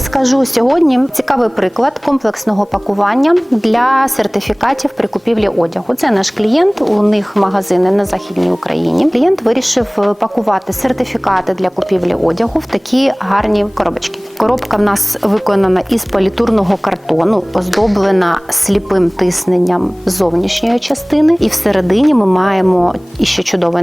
розкажу сьогодні цікавий приклад комплексного пакування для сертифікатів при купівлі одягу. Це наш клієнт. У них магазини на західній Україні. Клієнт вирішив пакувати сертифікати для купівлі одягу в такі гарні коробочки. Коробка в нас виконана із політурного картону, оздоблена сліпим тисненням зовнішньої частини, і всередині ми маємо іще чудовий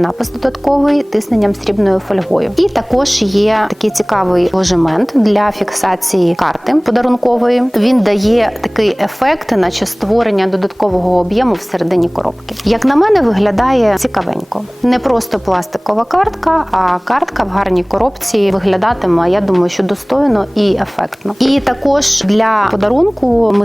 напис додатковий тисненням срібною фольгою. І також є такий цікавий ложемент для фіксації карти подарункової. Він дає такий ефект, наче створення додаткового об'єму всередині коробки. Як на мене, виглядає цікавенько. Не просто пластикова картка, а картка в гарній коробці виглядатиме, я думаю, що достойно і ефектно. І також для подарунку ми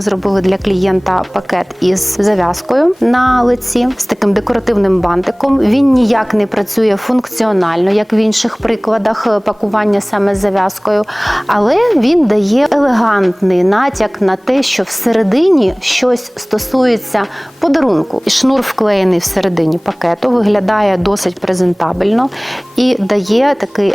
зробили для клієнта пакет із зав'язкою на лиці з таким декоративним бантиком. Він ніяк не працює функціонально, як в інших прикладах е, пакування саме з зав'язкою, але він дає елегантний натяк на те, що всередині щось стосується подарунку. І шнур вклеєний всередині пакету, виглядає досить презентабельно і дає такий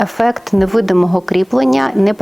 ефект невидимого кріплення, не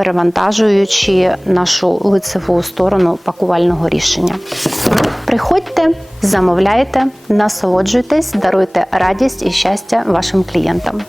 перевантажуючи нашу лицеву сторону пакувального рішення. Приходьте, замовляйте, насолоджуйтесь, даруйте радість і щастя вашим клієнтам.